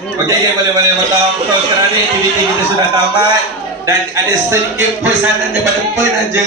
Okey, okay, boleh boleh potong. Potong sekarang ni aktiviti kita sudah tamat dan ada sedikit pesanan daripada penaja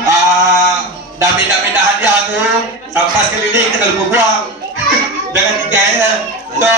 uh, dah benda-benda hadiah tu sampah ni kita lupa buang jangan tinggal ya. so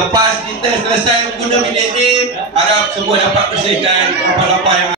lepas kita selesai 10 minit ni harap semua dapat bersihkan apa-apa yang